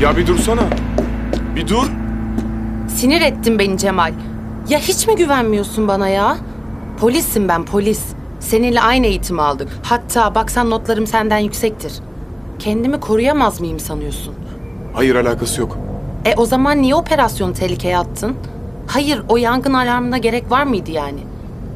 Ya bir dursana. Bir dur. Sinir ettin beni Cemal. Ya hiç mi güvenmiyorsun bana ya? Polisim ben polis. Seninle aynı eğitimi aldık. Hatta baksan notlarım senden yüksektir. Kendimi koruyamaz mıyım sanıyorsun? Hayır alakası yok. E o zaman niye operasyonu tehlikeye attın? Hayır o yangın alarmına gerek var mıydı yani?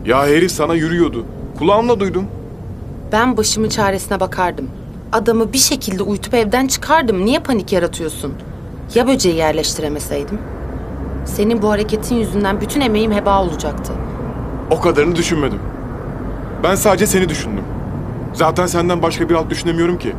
Ya herif sana yürüyordu. Kulağımla duydum. Ben başımın çaresine bakardım. Adamı bir şekilde uyutup evden çıkardım. Niye panik yaratıyorsun? Ya böceği yerleştiremeseydim? Senin bu hareketin yüzünden bütün emeğim heba olacaktı. O kadarını düşünmedim. Ben sadece seni düşündüm. Zaten senden başka bir alt düşünemiyorum ki.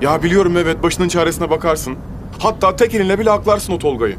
Ya biliyorum evet başının çaresine bakarsın. Hatta tek elinle bile aklarsın o Tolga'yı.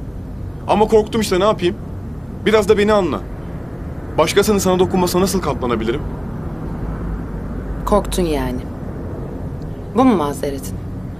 Ama korktum işte ne yapayım? Biraz da beni anla. Başkasının sana dokunmasına nasıl katlanabilirim? Korktun yani. Bu mu mazeretin?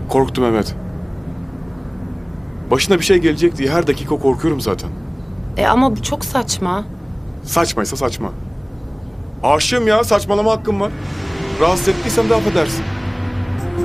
Korktum evet. Başına bir şey gelecek diye her dakika korkuyorum zaten. E ama bu çok saçma. Saçmaysa saçma. Aşığım ya saçmalama hakkım var. Rahatsız ettiysem de affedersin.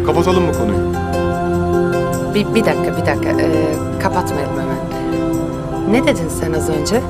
Kapatalım mı konuyu? Bir, bir dakika, bir dakika. Ee, kapatmayalım hemen. Ne dedin sen az önce?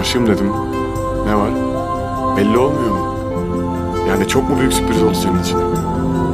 Aşığım dedim. Ne var? Belli olmuyor mu? Yani çok mu büyük sürpriz oldu senin için?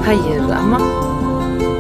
Hayır ama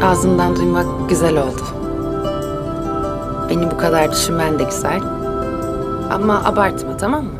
ağzından duymak güzel oldu. Beni bu kadar düşünmen de güzel. Ama abartma tamam mı?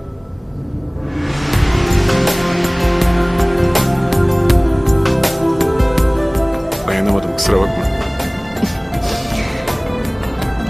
Dayanamadım kusura bakma.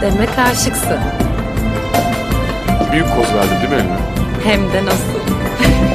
Demek aşıksın. Büyük koz verdim değil mi eline? Hem de nasıl.